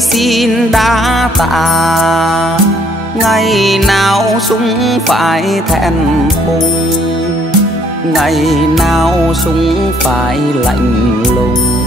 xin đa tạ. Ngày nào súng phải thẹn thùng ngày nào súng phải lạnh lùng.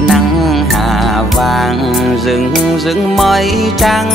Nắng hạ vàng rừng rừng mây trắng,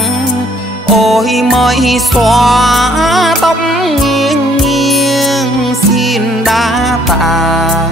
ôi mây xóa tóc nghiêng nghiêng. Xin đa tạ,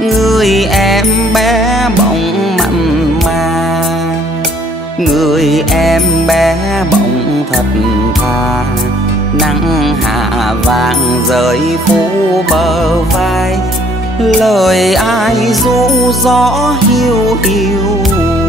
người em bé người em bé bỗng thật thà. Nắng hạ vàng rời phủ bờ vai. Lời ai ru gió hiu hiu.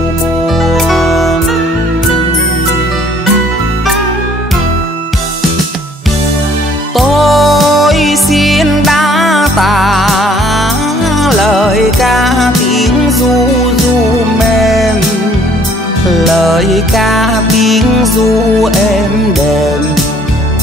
Lời ca tiếng du êm đềm.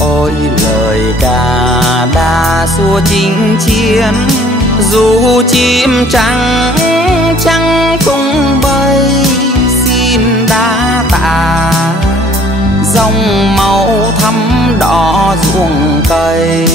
Ôi lời ca đã xua chinh chiến, dù chim trắng trắng tung bay. Xin đa tạ, dòng màu thắm đỏ ruộng cây.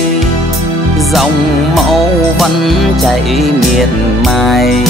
Dòng mẫu vẫn chảy miệt mài.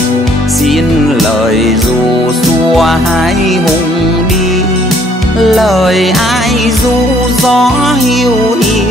Xin lời dù xua hai hùng lời ai du gió hiu hiu.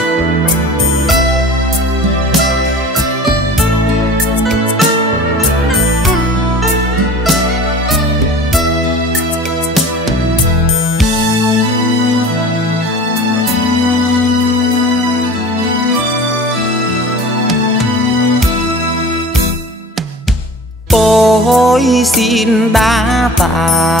Tôi xin đa tạ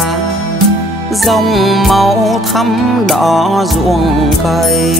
dòng màu thắm đỏ ruộng cây,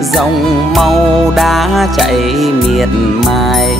dòng màu đã chảy miệt mài.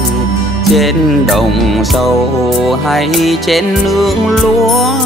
Trên đồng sâu hay trên nương lúa,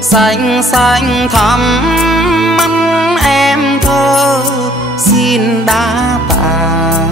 xanh xanh thắm mắt em thơ. Xin đã tạ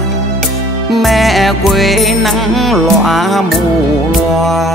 mẹ quê nắng lọa mù loa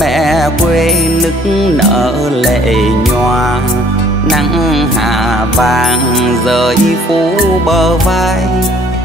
mẹ quê nức nở lệ nhòa. Nắng hạ vàng rời phủ bờ vai.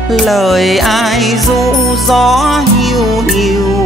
Lời ai ru gió hiu hiu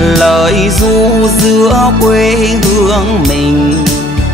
lời du giữa quê hương mình,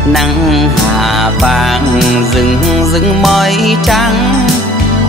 nắng hạ vàng rừng rừng mây trắng.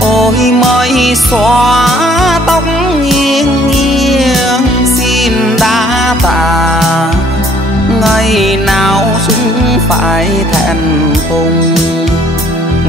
Ôi mây xóa tóc nghiêng nghiêng, xin đã tạ ngày nào chúng phải thẹn thùng,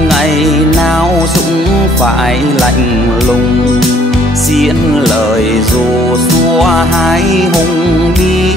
ngày nào chúng phải lạnh lùng diễn lời dù xua hai hùng đi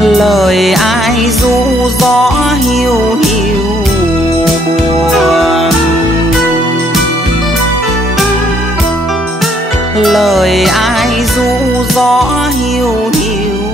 lời ai du gió hiu hiu buồn. Lời ai du gió hiu hiu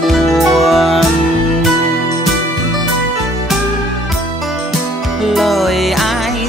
buồn. Lời ai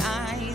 I